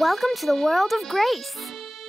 Welcome to the world of Grace.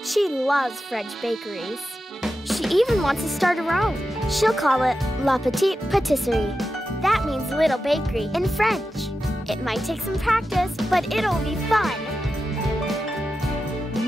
She loves French bakeries. She even wants to start her own. She'll call it La Petite Patisserie. That means little bakery in French. It might take some practice, but it'll be fun.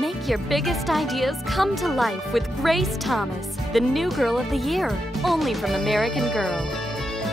Make your biggest ideas come to life with Grace Thomas, the new girl of the year, only from American Girl.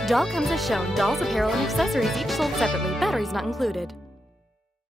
Doll comes as shown, dolls, apparel, and accessories each sold separately, batteries not included.